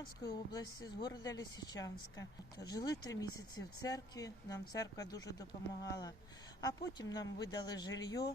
Луганської області, з города Лисичанська. Жили три місяці в церкві, нам церква дуже допомагала, а потім нам видали жилье.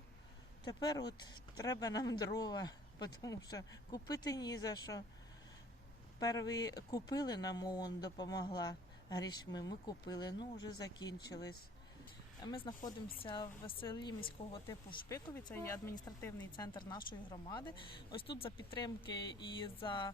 Тепер от треба нам дрова, тому що купити ні за що. Перші купили нам ООН допомогла грішми, ми купили, ну вже закінчились. Ми знаходимося в селі міського типу Шпикові. Це є адміністративний центр нашої громади. Ось тут за підтримки і за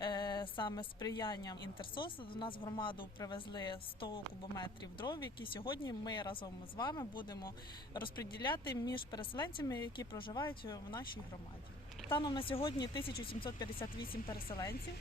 е, саме сприянням Інтерсос до нас в громаду привезли 100 кубометрів дров, які сьогодні ми разом з вами будемо розподіляти між переселенцями, які проживають в нашій громаді. Станом на сьогодні 1758 переселенців.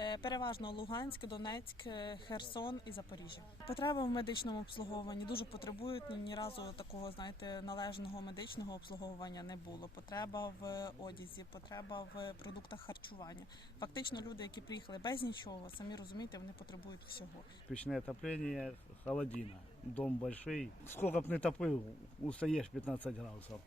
Е, Переважно Луганськ, Донецьк, е, Херсон і Запоріжжя. Потреба в медичному обслуговуванні дуже потребують. Ні, ні разу такого, знаєте, належного медичного обслуговування не було. Потреба в одязі, потреба в продуктах харчування. Фактично, люди, які приїхали без нічого, самі розумієте, вони потребують всього. Печное отопление, холодина. Дом большой. Сколько б не топив, устаєш 15 градусов.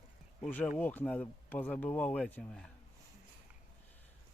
Уже окна позабивав этими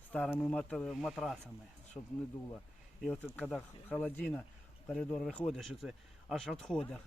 старими мат- матрасами, щоб не дуло. І от коли холодина, в коридор виходиш, і це аж відходах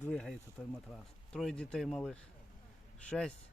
двигається той матрас. Троє дітей малих, шесть,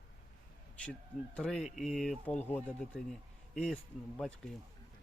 три і полгода дитині. І батьки.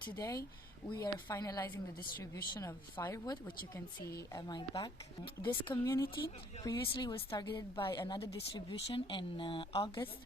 Today, we are finalizing the distribution of firewood, which you can see at my back. This community previously was targeted by another distribution in uh, August,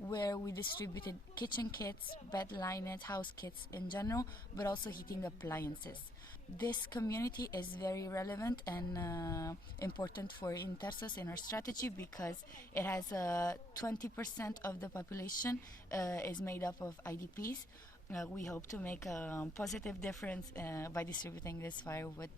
where we distributed kitchen kits, bed linens, house kits in general, but also heating appliances. This community is very relevant and uh, important for Intersos in our strategy because it has uh, 20% of the population uh, is made up of IDPs. Uh, we hope to make a positive difference uh, by distributing this firewood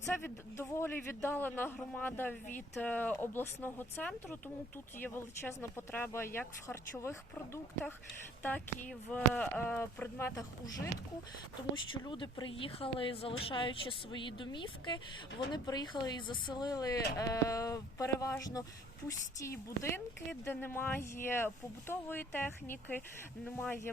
Це від доволі віддалена громада від е, обласного центру, тому тут є величезна потреба як в харчових продуктах, так і в е, предметах ужитку, тому що люди приїхали, залишаючи свої домівки. Вони приїхали і заселили е, переважно пусті будинки, де немає побутової техніки, немає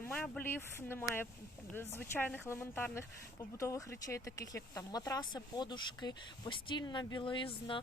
меблів, немає звичайних елементарних побутових речей, таких як там матраси, подушки, постільна білизна.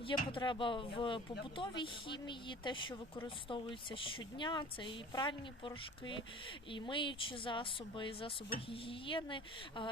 Є потреба в побутовій хімії, те, що використовується щодня, це і пральні порошки, і миючі засоби, і засоби гігієни.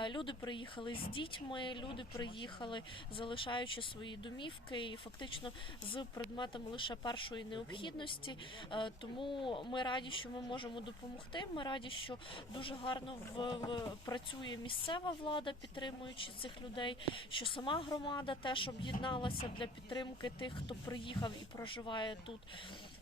Люди приїхали з дітьми, люди приїхали, залишаючи свої домівки, і фактично з предметами лише першої необхідності. Е, Тому ми раді, що ми можемо допомогти. Ми раді, що дуже гарно в, в- працює місцева влада, підтримуючи цих людей, що сама громада теж об'єдналася для підтримки тих, хто приїхав і проживає тут.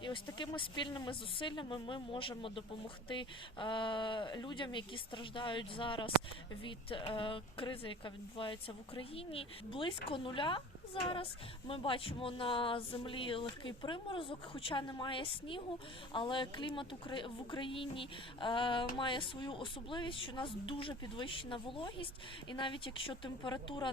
І ось такими спільними зусиллями ми можемо допомогти е, людям, які страждають зараз від е, кризи, яка відбувається в Україні. Близько нуля зараз ми бачимо на землі легкий приморозок, хоча немає снігу, але клімат в Україні е, має свою особливість, що у нас дуже підвищена вологість, і навіть якщо температура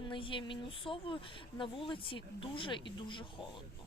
не є мінусовою, на вулиці дуже і дуже холодно.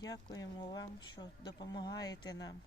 Дякуємо вам, що допомагаєте нам.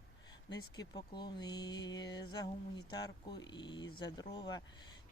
Низький поклон і за гуманітарку, і за дрова,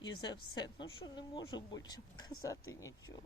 і за все. Ну що не можу більше казати нічого.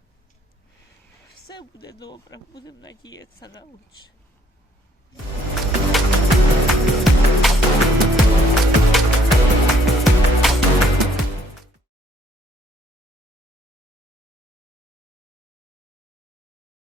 Все буде добре, будемо надіятися на лучше.